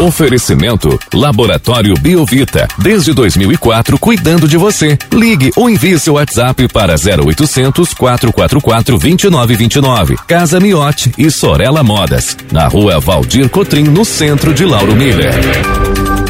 Oferecimento Laboratório Biovita. Desde 2004, cuidando de você. Ligue ou envie seu WhatsApp para 0800 444 2929. Casa Miote e Sorella Modas. Na rua Valdir Cotrim, no centro de Lauro Miller.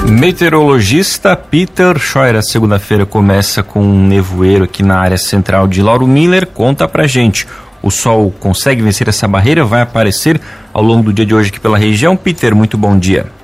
Meteorologista Peter Scheuer, segunda-feira começa com um nevoeiro aqui na área central de Lauro Miller. Conta pra gente. O sol consegue vencer essa barreira? Vai aparecer ao longo do dia de hoje aqui pela região? Peter, muito bom dia.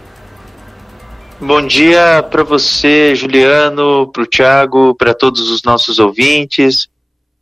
Bom dia para você, Juliano, para o Thiago, para todos os nossos ouvintes.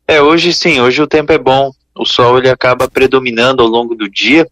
É, hoje sim, hoje o tempo é bom. O sol ele acaba predominando ao longo do dia.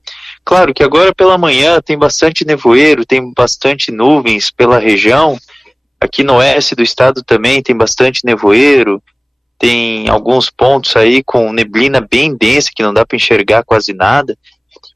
Claro que agora pela manhã tem bastante nevoeiro, tem bastante nuvens pela região. Aqui no oeste do estado também tem bastante nevoeiro. Tem alguns pontos aí com neblina bem densa que não dá para enxergar quase nada.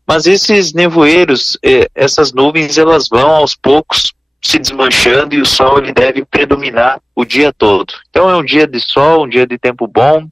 Mas esses nevoeiros, eh, essas nuvens, elas vão aos poucos se desmanchando e o sol ele deve predominar o dia todo. Então é um dia de sol, um dia de tempo bom,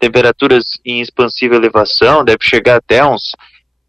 temperaturas em expansiva elevação, deve chegar até uns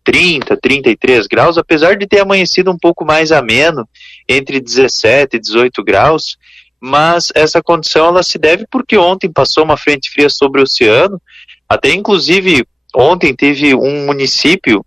30, 33 graus, apesar de ter amanhecido um pouco mais ameno, entre 17 e 18 graus, mas essa condição ela se deve porque ontem passou uma frente fria sobre o oceano, até inclusive ontem teve um município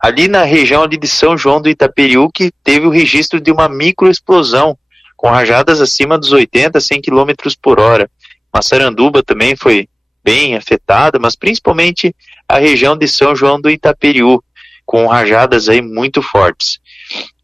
ali na região ali de São João do Itaperiú que teve o registro de uma microexplosão com rajadas acima dos 80, 100 km por hora. Massaranduba também foi bem afetada, mas principalmente a região de São João do Itaperiú, com rajadas aí muito fortes.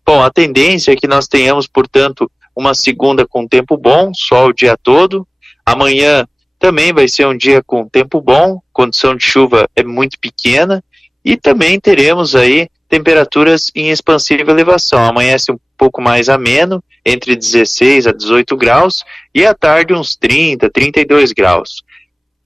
Bom, a tendência é que nós tenhamos, portanto, uma segunda com tempo bom, sol o dia todo. Amanhã também vai ser um dia com tempo bom, condição de chuva é muito pequena e também teremos aí temperaturas em expansiva elevação. Amanhece um pouco mais ameno, entre 16 a 18 graus, e à tarde uns 30, 32 graus.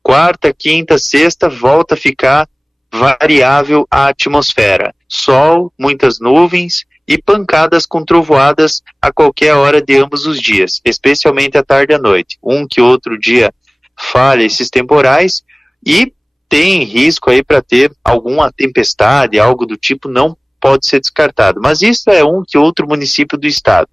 Quarta, quinta, sexta volta a ficar variável a atmosfera. Sol, muitas nuvens e pancadas com trovoadas a qualquer hora de ambos os dias, especialmente à tarde e à noite. Um que outro dia falha esses temporais e tem risco aí para ter alguma tempestade, algo do tipo, não pode ser descartado. Mas isso é um que outro município do estado.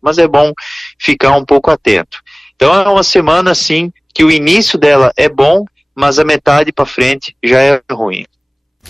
Mas é bom ficar um pouco atento. Então é uma semana assim que o início dela é bom, mas a metade para frente já é ruim.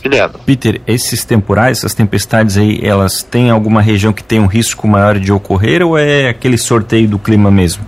Juliano. Peter, esses temporais, essas tempestades aí, elas têm alguma região que tem um risco maior de ocorrer ou é aquele sorteio do clima mesmo?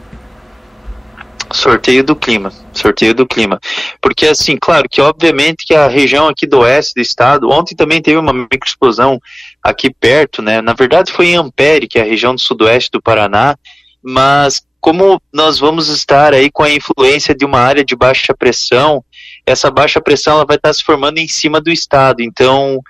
Sorteio do clima, sorteio do clima. Porque assim, claro que obviamente que a região aqui do oeste do estado, ontem também teve uma microexplosão aqui perto, né? Na verdade foi em Ampere, que é a região do sudoeste do Paraná, mas como nós vamos estar aí com a influência de uma área de baixa pressão, essa baixa pressão ela vai estar se formando em cima do estado. Então,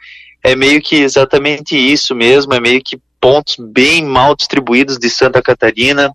é meio que exatamente isso mesmo, é meio que pontos bem mal distribuídos de Santa Catarina,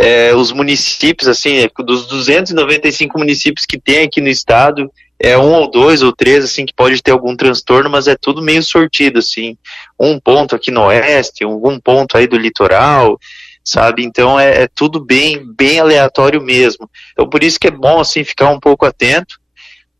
é, os municípios, assim, é, dos 295 municípios que tem aqui no estado, é um ou dois ou três, assim, que pode ter algum transtorno, mas é tudo meio sortido, assim. Um ponto aqui no oeste, um, ponto aí do litoral, sabe? Então é, é, tudo bem, bem aleatório mesmo. Então por isso que é bom, assim, ficar um pouco atento.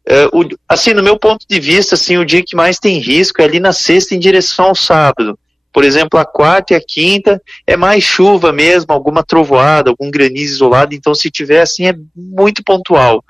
É, o, assim, no meu ponto de vista, assim, o dia que mais tem risco é ali na sexta em direção ao sábado. Por exemplo, a quarta e a quinta é mais chuva mesmo, alguma trovoada, algum granizo isolado, então se tiver assim é muito pontual.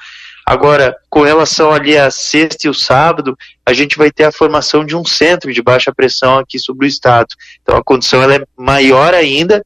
Agora, com relação ali a sexta e o sábado, a gente vai ter a formação de um centro de baixa pressão aqui sobre o estado. Então a condição ela é maior ainda,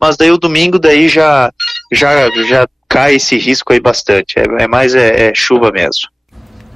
mas daí o domingo daí já já já cai esse risco aí bastante. É, é mais é, é chuva mesmo.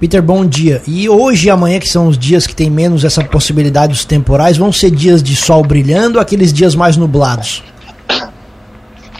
Peter, bom dia. E hoje e amanhã, que são os dias que tem menos essa possibilidade dos temporais, vão ser dias de sol brilhando ou aqueles dias mais nublados?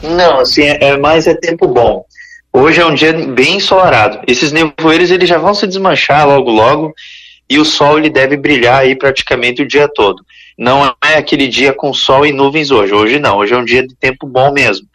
Não, assim, é, é mais é tempo bom. Hoje é um dia bem ensolarado. Esses nevoeiros eles já vão se desmanchar logo logo e o sol ele deve brilhar aí praticamente o dia todo. Não é aquele dia com sol e nuvens hoje. Hoje não. Hoje é um dia de tempo bom mesmo.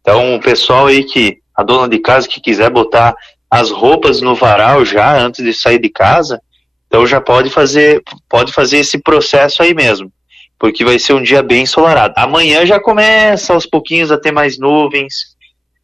Então o pessoal aí que a dona de casa que quiser botar as roupas no varal já antes de sair de casa, então já pode fazer, pode fazer esse processo aí mesmo, porque vai ser um dia bem ensolarado. Amanhã já começa aos pouquinhos a ter mais nuvens,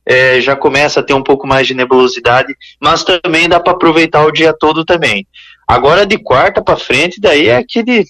é, já começa a ter um pouco mais de nebulosidade, mas também dá para aproveitar o dia todo também. Agora de quarta para frente, daí é aquele,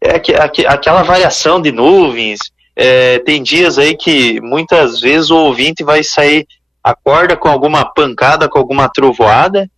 é aquela variação de nuvens, É, tem dias aí que muitas vezes o ouvinte vai sair, acorda com alguma pancada, com alguma trovoada,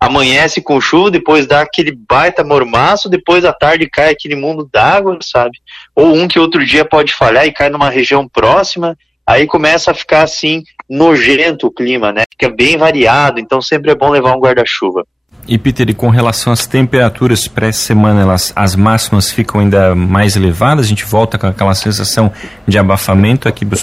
amanhece com chuva, depois dá aquele baita mormaço, depois à tarde cai aquele mundo d'água, sabe? Ou um que outro dia pode falhar e cai numa região próxima, aí começa a ficar assim nojento o clima, né? Fica bem variado, então sempre é bom levar um guarda-chuva. E Peter, e com relação às temperaturas para essa semana, elas, as máximas ficam ainda mais elevadas? A gente volta com aquela sensação de abafamento aqui para os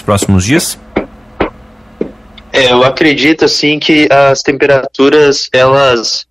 próximos dias? É, eu acredito assim que as temperaturas elas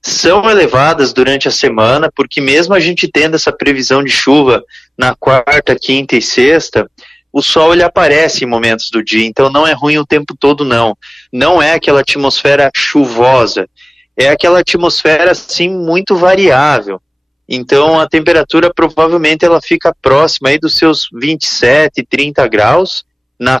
são elevadas durante a semana, porque mesmo a gente tendo essa previsão de chuva na quarta, quinta e sexta, o sol ele aparece em momentos do dia, então não é ruim o tempo todo não. Não é aquela atmosfera chuvosa, é aquela atmosfera assim muito variável. Então a temperatura provavelmente ela fica próxima aí dos seus 27, 30 graus na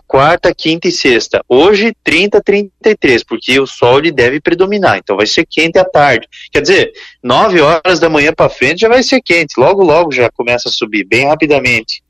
quarta, quinta e sexta. Hoje, 30, 33, porque o sol ele deve predominar, então vai ser quente à tarde. Quer dizer, 9 horas da manhã para frente já vai ser quente, logo, logo já começa a subir, bem rapidamente.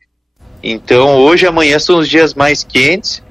Então, hoje e amanhã são os dias mais quentes,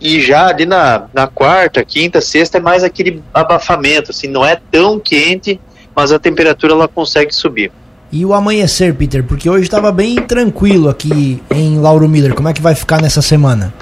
e já ali na, na quarta, quinta, sexta é mais aquele abafamento, assim, não é tão quente, mas a temperatura ela consegue subir. E o amanhecer, Peter? Porque hoje estava bem tranquilo aqui em Lauro Miller. Como é que vai ficar nessa semana?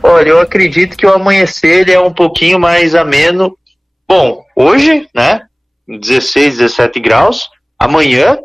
Olha, eu acredito que o amanhecer é um pouquinho mais ameno. Bom, hoje, né? 16, 17 graus. Amanhã,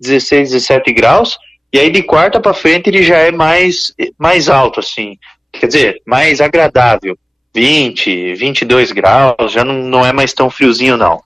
16, 17 graus. E aí de quarta para frente ele já é mais, mais alto, assim. Quer dizer, mais agradável. 20, 22 graus, já não, não é mais tão friozinho, não.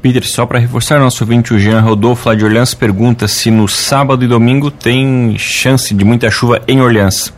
Peter, só para reforçar nosso ouvinte, o Jean Rodolfo lá de Orleans pergunta se no sábado e domingo tem chance de muita chuva em Orleans.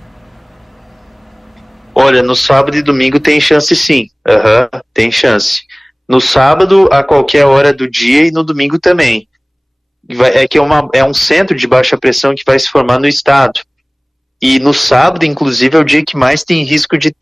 Olha, no sábado e domingo tem chance sim. Uhum, tem chance. No sábado, a qualquer hora do dia, e no domingo também. É que é, uma, é um centro de baixa pressão que vai se formar no estado. E no sábado, inclusive, é o dia que mais tem risco de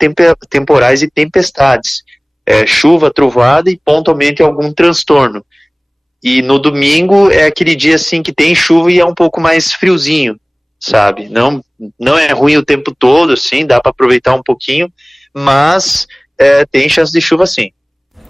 temporais e tempestades é, chuva, trovoada e pontualmente algum transtorno. E no domingo é aquele dia assim que tem chuva e é um pouco mais friozinho, sabe? Não, não é ruim o tempo todo, assim, dá para aproveitar um pouquinho, mas é, tem chance de chuva sim.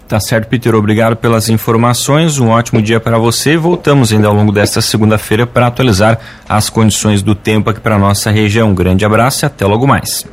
Tá certo, Peter. Obrigado pelas informações. Um ótimo dia para você. Voltamos ainda ao longo desta segunda-feira para atualizar as condições do tempo aqui para nossa região. Um grande abraço e até logo mais.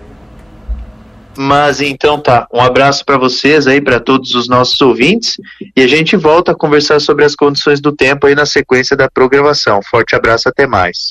Mas então tá, um abraço para vocês aí, para todos os nossos ouvintes, e a gente volta a conversar sobre as condições do tempo aí na sequência da programação. Forte abraço, até mais.